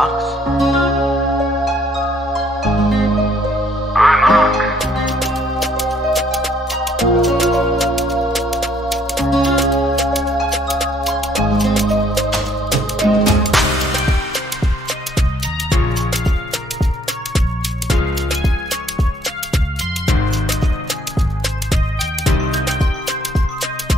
Box.